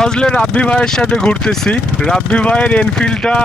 ফজলে রাব্বি ভাইয়ের সাথে ঘুরতেছি। রাব্বি ভাইয়ের এনফিল্ডটা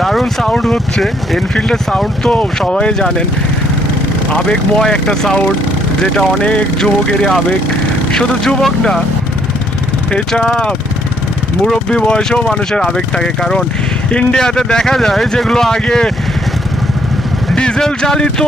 দারুণ সাউন্ড হচ্ছে। এনফিল্ডের সাউন্ড তো সবাই জানেন। আবেগময় একটা সাউন্ড যেটা অনেক যুবকেরই আবেগ। শুধু যুবক না, এটা মুরব্বী বয়সেও মানুষের আবেগ থাকে। কারণ ইন্ডিয়াতে দেখা যায় যেগুলো আগে ডিজেল চালিত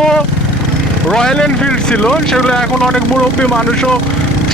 রয়্যাল এনফিল্ড ছিল, সেগুলো এখন অনেক মুরব্বী মানুষও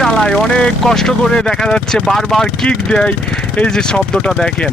চালায়, অনেক কষ্ট করে দেখা যাচ্ছে বারবার কিক দেয়। এই যে শব্দটা দেখেন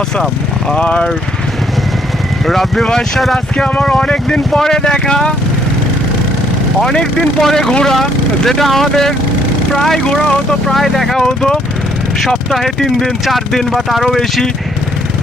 অসাম আর রাব্বি ভাইয়ের সাথে আজকে আমার অনেক দিন পরে দেখা অনেক দিন পরে ঘোরা, যেটা আমাদের প্রায় ঘোরা হতো, প্রায় দেখা হতো। সপ্তাহে তিন দিন, চার দিন বা তারও বেশি,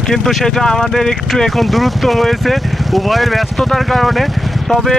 কিন্তু সেটা আমাদের একটু এখন দূরত্ব হয়েছে, উভয়ের ব্যস্ততার কারণে। তবে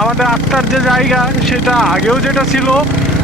আমাদের আত্মার যে জায়গা, সেটা আগেও যেটা ছিল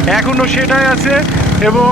এখনও সেটাই আছে এবং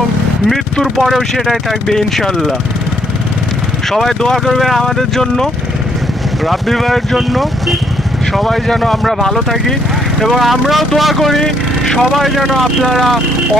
মৃত্যুর পরেও সেটাই থাকবে, ইনশাল্লাহ। সবাই দোয়া করবে আমাদের জন্য, রাব্বি ভাইয়ের জন্য। সবাই যেন আমরা ভালো থাকি এবং আমরাও দোয়া করি, সবাই যেন আপনারা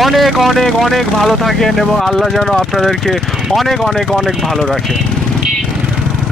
অনেক অনেক অনেক ভালো থাকেন এবং আল্লাহ যেন আপনাদেরকে অনেক অনেক অনেক ভালো রাখে।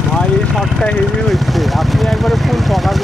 ভাই, এই শটটা হেভি হচ্ছে আপনি একবারে ফুল ফকাস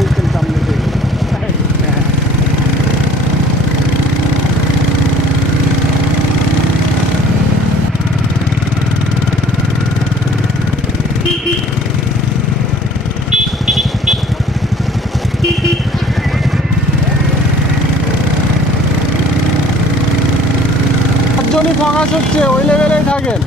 পাঁচজনই ফোকাস হচ্ছে ওই লেভেলেই থাকেন।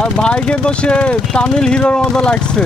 আর ভাইকে তো সে তামিল হিরোর মতো লাগছে।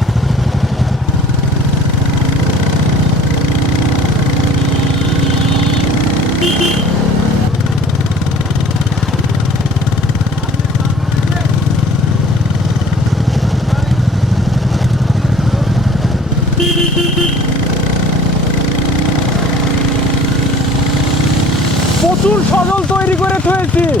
প্রচুর সজল তৈরি করে থুয়েছি।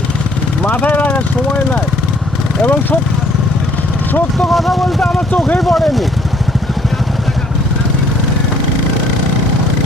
মাথায় রাখার সময় নাই। এবং সত- সত্য কথা বলতে আমার চোখেই পড়েনি।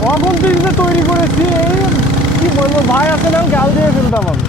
অগুন যে তৈরি করেছি, এই কি বলব, ভাই আছে না গাল দিয়ে ফেলতাম আমি।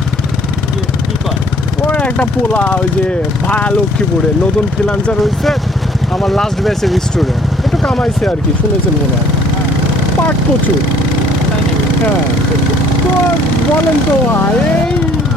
ওই একটা পোলা, ওই যে ভায়া লক্ষ্মীপুরে, নতুন ফ্রিলান্সার হয়েছে আমার লাস্ট ব্যাচের স্টুডেন্ট একটু কামাইছে আর কি, শুনেছেন মনে হয়। পাট প্রচুর তো বলেন তো এই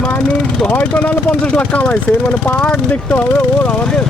মানুষ হয়তো নাহলে পঞ্চাশ লাখ কামাইছে মানে পাট দেখতে হবে, ওর আমাদের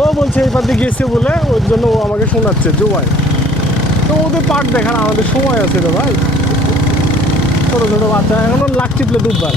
ও বলছে এই দিয়ে গিয়েছে বলে, ওর জন্য ও আমাকে শোনাচ্ছে জোবাই তো ওদের পাট দেখার আমাদের সময় আছে রে ভাই। ছোটো ছোটো বাচ্চা, এখনও লাখ চিপলে দুবার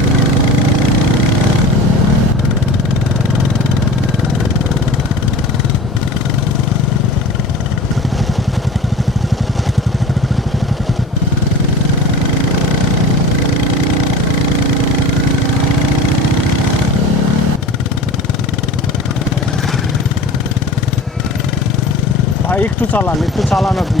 একটু চালান একটু চালান আপনি।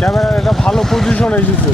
ক্যামেরা এটা ভালো পজিশন এসেছে।